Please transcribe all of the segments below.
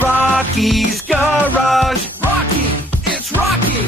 Rocky's Garage. Rocky, it's Rocky.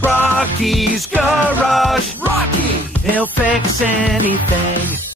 Rocky's Garage. Rocky. He'll fix anything.